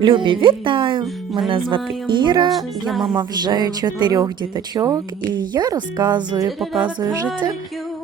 Любі, вітаю! Мене звати Іра, я мама вже чотирьох діточок, і я розказую, показую життя,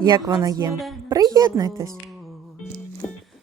як воно є. Приєднуйтесь.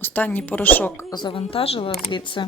Останній порошок завантажила звідси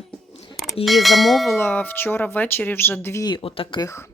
і замовила вчора ввечері вже дві отаких.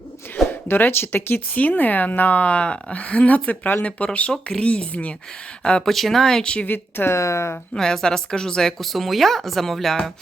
До речі, такі ціни на, на цей пральний порошок різні. Е, Починаючи від, е, ну я зараз скажу, за яку суму я замовляю,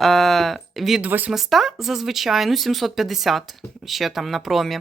е, від 800 зазвичай, ну 750 ще там на промі,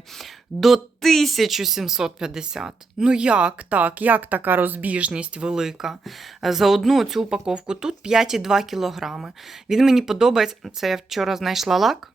до 1750. Ну як так? Як така розбіжність велика? За одну цю упаковку тут 5,2 кілограми. Він мені подобається. Це я вчора знайшла лак.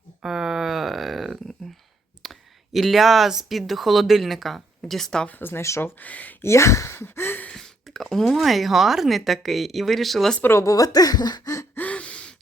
Ілля з-під холодильника дістав, знайшов. І я така, ой, гарний такий, і вирішила спробувати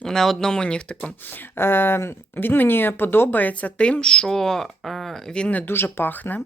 на одному нігтику. Е, він мені подобається тим, що е, він не дуже пахне.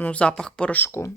Ну, запах порошку.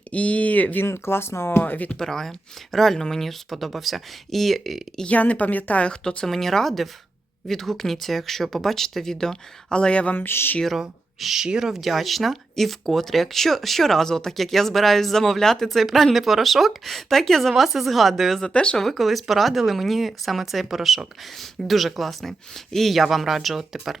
І він класно відпирає. Реально мені сподобався. І я не пам'ятаю, хто це мені радив. Відгукніться, якщо побачите відео, але я вам щиро, щиро вдячна і вкотре. Якщо щоразу, так як я збираюсь замовляти цей пральний порошок, так я за вас і згадую за те, що ви колись порадили мені саме цей порошок. Дуже класний. І я вам раджу от тепер.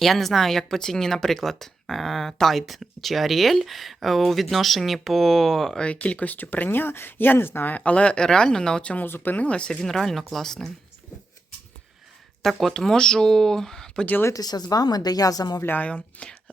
Я не знаю, як по ціні, наприклад, е, Tide чи е, у відношенні по е, кількості прання. Я не знаю, але реально на цьому зупинилася, він реально класний. Так от, можу поділитися з вами, де я замовляю.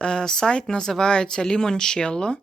Е, Сайт називається Limoncello. Е,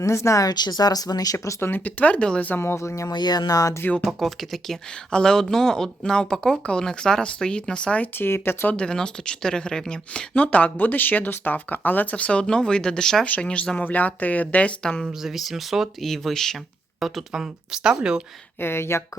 Не знаю, чи зараз вони ще просто не підтвердили замовлення моє на дві упаковки такі, але одно, одна упаковка у них зараз стоїть на сайті 594 гривні. Ну так, буде ще доставка, але це все одно вийде дешевше, ніж замовляти десь там за 800 і вище. Отут вам вставлю, е, як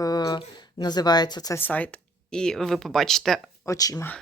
називається цей сайт, і ви побачите очима.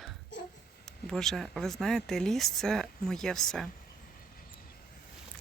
Боже, ви знаєте, ліс це моє все.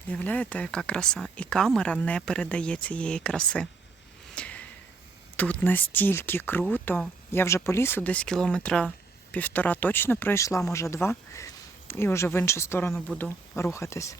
Уявляєте, яка краса? І камера не передає цієї краси. Тут настільки круто. Я вже по лісу десь кілометра півтора точно пройшла, може два. І вже в іншу сторону буду рухатись.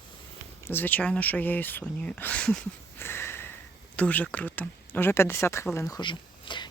Звичайно, що я із Сонією. Дуже круто. Уже 50 хвилин хожу.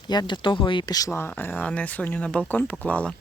Я для того і пішла, а не Соню на балкон поклала.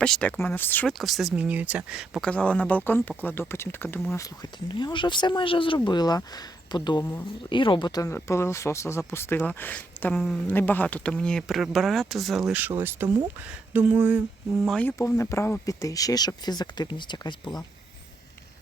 Бачите, як в мене швидко все змінюється. Показала на балкон, покладу, потім така думаю, слухайте, ну я вже все майже зробила по дому. І робота пилососа запустила. Там небагато то мені прибирати залишилось, тому думаю, маю повне право піти. Ще й щоб фізактивність якась була.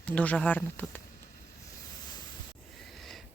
Дуже гарно тут.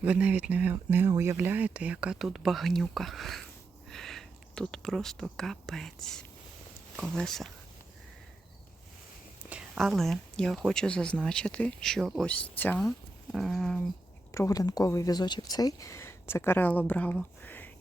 Ви навіть не уявляєте, яка тут багнюка. Тут просто капець. Колеса. Але я хочу зазначити, що ось ця е, прогулянковий візочок цей, це Карело Браво,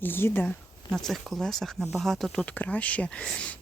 їде на цих колесах набагато тут краще,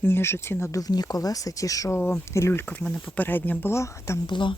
ніж ці надувні колеса, ті, що люлька в мене попередня була. Там була.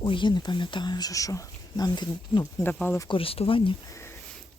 Ой, я не пам'ятаю вже що. Нам від, ну, давали в користування.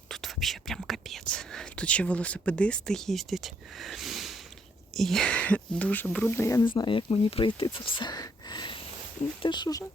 Тут взагалі прям капець. Тут ще велосипедисти їздять. І дуже брудно, я не знаю, як мені пройти це все. І теж уже.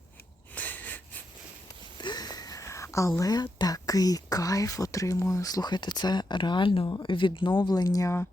Але такий кайф отримую. Слухайте, це реально відновлення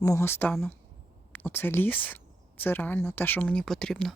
мого стану. Оце ліс, це реально те, що мені потрібно.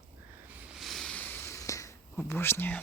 Обожнюю.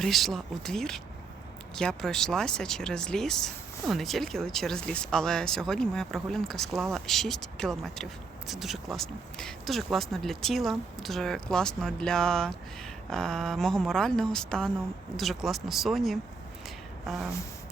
Прийшла у двір, я пройшлася через ліс. Ну, не тільки через ліс, але сьогодні моя прогулянка склала 6 кілометрів. Це дуже класно. Дуже класно для тіла, дуже класно для е, мого морального стану, дуже класно Соні. Е,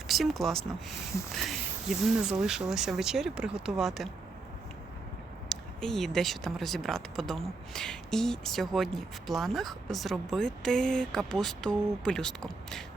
всім класно. Єдине залишилося вечерю приготувати і дещо там розібрати по дому. І сьогодні в планах зробити капусту пелюстку.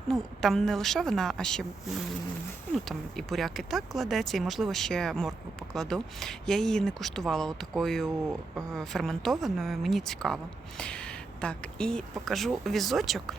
Ну, там не лише вона, а ще ну, там і буряк і так кладеться, і, можливо, ще моркву покладу. Я її не куштувала отакою е, ферментованою, мені цікаво. Так, і покажу візочок.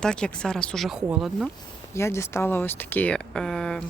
Так як зараз уже холодно, я дістала ось такі е,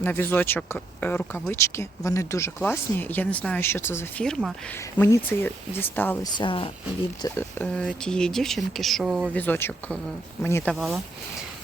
на візочок е, рукавички. Вони дуже класні. Я не знаю, що це за фірма. Мені це дісталося від е, тієї дівчинки, що візочок е, мені давала.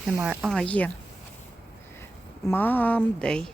Немає. А, є. Мам Дей.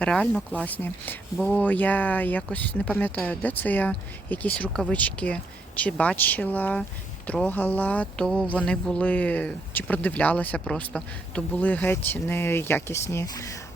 Реально класні. Бо я якось не пам'ятаю, де це я якісь рукавички чи бачила, трогала, то вони були, чи продивлялася просто, то були геть неякісні.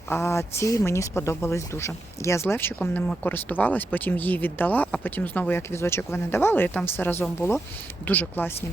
А ці мені сподобались дуже. Я з Левчиком ними користувалась, потім її віддала, а потім знову як візочок вони давали, і там все разом було дуже класні.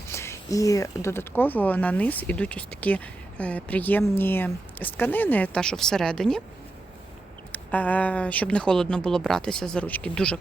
І додатково на низ ідуть ось такі е, приємні тканини, та що всередині. Е, Щоб не холодно було братися за ручки, дуже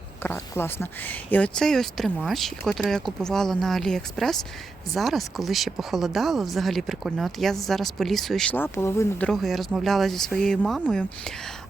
класно. І оцей ось тримач, який я купувала на AliExpress, зараз, коли ще похолодало, взагалі прикольно. От я зараз по лісу йшла, половину дороги я розмовляла зі своєю мамою,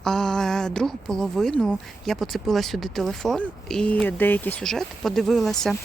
а другу половину я поцепила сюди телефон і деякі сюжети подивилася.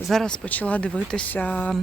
Зараз почала дивитися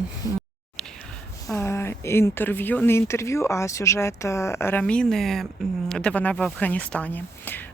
інтерв'ю, не інтерв'ю, а сюжет е, Раміни, де вона в Афганістані.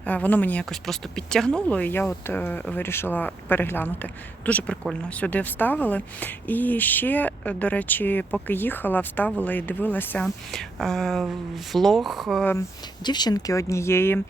Е, Воно мені якось просто підтягнуло, і я от е, вирішила переглянути. Дуже прикольно. Сюди вставили. І ще, до речі, поки їхала, вставила і дивилася влог дівчинки однієї.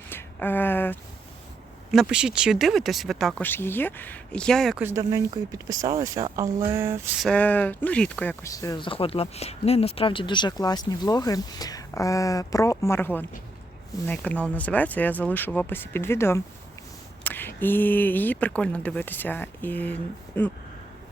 Напишіть, чи дивитесь ви також її. Я якось давненько і підписалася, але все ну, рідко якось е, заходила. В неї насправді дуже класні влоги е, про Маргон. В неї канал називається, я залишу в описі під відео. І її прикольно дивитися. І ну,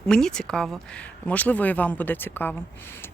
мені цікаво, можливо, і вам буде цікаво.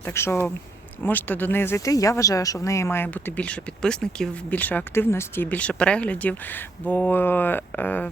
Так що можете до неї зайти. Я вважаю, що в неї має бути більше підписників, більше активності, більше переглядів. Бо е,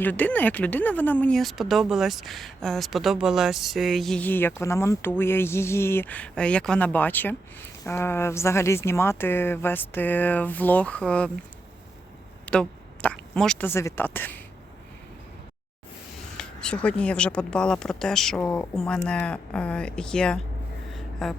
людина, як людина, вона мені сподобалась. Е, сподобалась її, як вона монтує, її, е, як вона бачить. Взагалі знімати, вести влог. То так, можете завітати. Сьогодні я вже подбала про те, що у мене є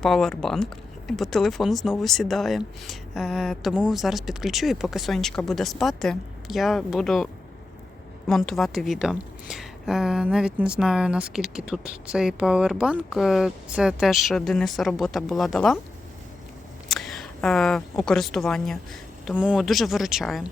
пауербанк, бо телефон знову сідає. Е, Тому зараз підключу і поки сонечка буде спати, я буду монтувати відео. Е, Навіть не знаю наскільки тут цей пауербанк. Е, Це теж Дениса робота була дала е, у користування, тому дуже виручає.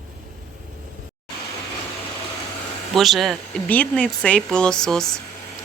Боже, бідний цей пилосос.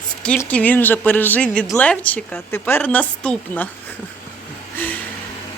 Скільки він вже пережив від Левчика, тепер наступна.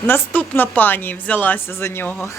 Наступна пані взялася за нього.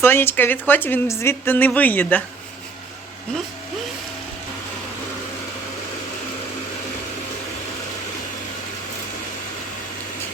Сонечка, відходь, він звідти не виїде.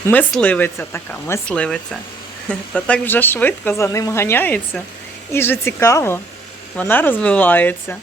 Мисливиця така, мисливиця. Та так вже швидко за ним ганяється. І же цікаво, вона розвивається.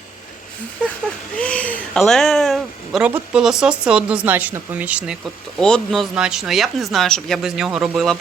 Але робот-пилосос це однозначно помічник. От однозначно. Я б не знаю, щоб я без нього робила б.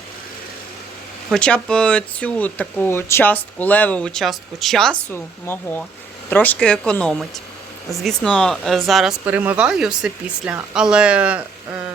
Хоча б е, цю таку частку, левову частку часу мого трошки економить. Звісно, е, зараз перемиваю все після, але е,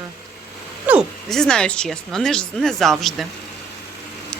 ну, зізнаюсь чесно, не, не завжди.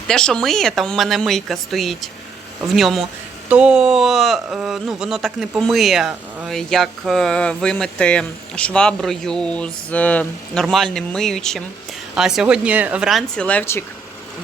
Те, що миє, там у мене мийка стоїть в ньому, то е, ну, воно так не помиє, е, як е, вимити шваброю з нормальним миючим. А сьогодні вранці Левчик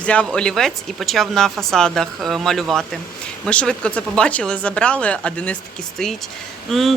взяв олівець і почав на фасадах малювати. Ми швидко це побачили, забрали, а Денис такий стоїть.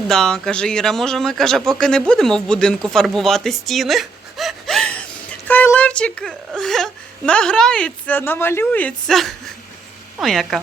Да, каже Іра, може, ми каже, поки не будемо в будинку фарбувати стіни. Хай Левчик награється, намалюється. О, яка.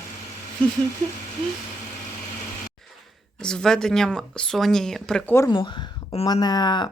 З введенням Соні прикорму у мене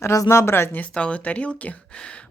разнообразні стали тарілки,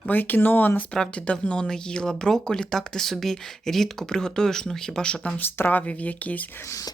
бо я кіно насправді давно не їла. Броколі так ти собі рідко приготуєш, ну хіба що там в страві в якійсь.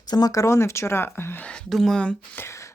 Це макарони вчора, е, думаю,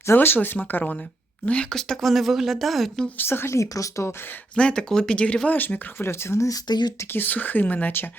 залишились макарони. Ну, якось так вони виглядають. Ну, взагалі, просто, знаєте, коли підігріваєш мікрохвильовці, вони стають такі сухими, наче.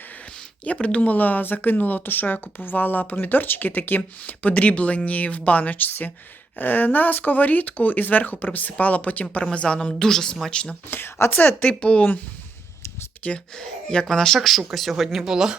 Я придумала, закинула те, що я купувала помідорчики, такі подріблені в баночці. е, На сковорідку і зверху присипала потім пармезаном. Дуже смачно. А це, типу, Господі, як вона шакшука сьогодні була.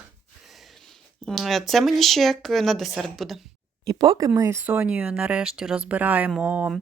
Е, Це мені ще як на десерт буде. І поки ми з Сонією нарешті розбираємо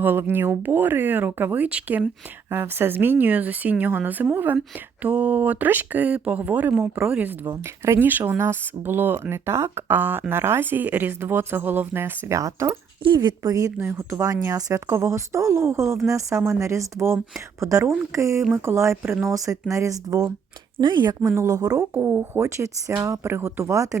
головні убори, рукавички, е, все змінює з осіннього на зимове, то трошки поговоримо про Різдво. Раніше у нас було не так, а наразі Різдво це головне свято. І відповідно і готування святкового столу головне саме на Різдво. Подарунки Миколай приносить на Різдво. Ну і як минулого року хочеться приготувати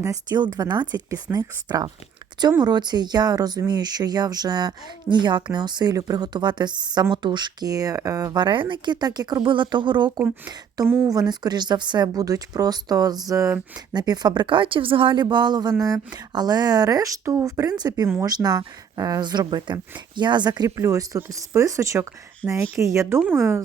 на стіл 12 пісних страв. Цьому році я розумію, що я вже ніяк не осилю приготувати самотужки е, вареники, так як робила того року. Тому вони, скоріш за все, будуть просто з напівфабрикатів з Галі Балованої, але решту, в принципі, можна е, зробити. Я закріплю ось тут списочок, на який я думаю,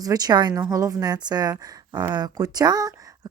звичайно, головне це е, куття,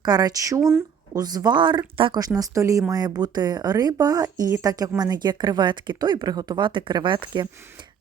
карачун. Узвар, також на столі має бути риба, і так як в мене є креветки, то і приготувати креветки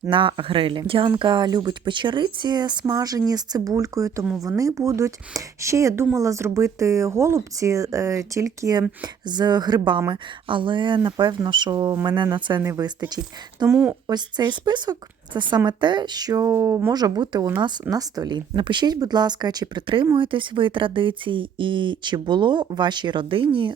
на грилі. Діанка любить печериці смажені з цибулькою, тому вони будуть. Ще я думала зробити голубці е, тільки з грибами, але напевно, що мене на це не вистачить. Тому ось цей список це саме те, що може бути у нас на столі. Напишіть, будь ласка, чи притримуєтесь ви традицій, і чи було в вашій родині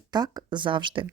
так завжди.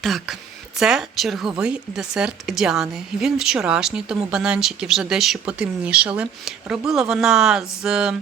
Так, це черговий десерт Діани. Він вчорашній, тому бананчики вже дещо потемнішали. Робила вона з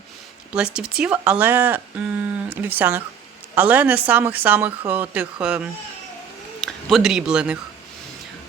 пластівців, але м, вівсяних, але не самих-самих тих ем, подріблених.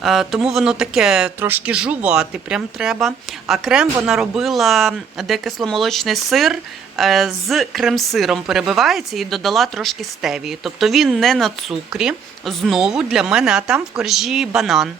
Е, Тому воно таке трошки жувати прям треба. А крем вона робила, де кисломолочний сир е, з крем-сиром перебивається і додала трошки стевії. Тобто він не на цукрі, знову для мене, а там в коржі банан.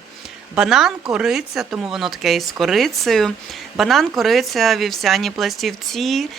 Банан, кориця, тому воно таке із корицею. Банан, кориця, вівсяні пластівці.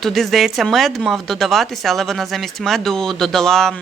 Туди, здається, мед мав додаватися, але вона замість меду додала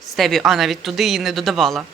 стевію. А, навіть туди її не додавала.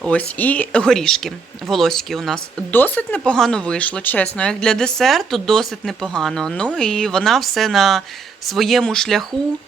Ось, і горішки волоські у нас. Досить непогано вийшло, чесно. Як для десерту, досить непогано. Ну і вона все на своєму шляху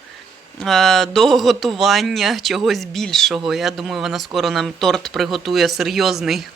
е, до готування чогось більшого. Я думаю, вона скоро нам торт приготує серйозний.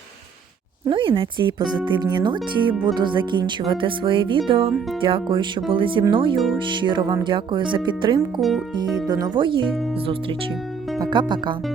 Ну і на цій позитивній ноті буду закінчувати своє відео. Дякую, що були зі мною. Щиро вам дякую за підтримку і до нової зустрічі. Пока-пока.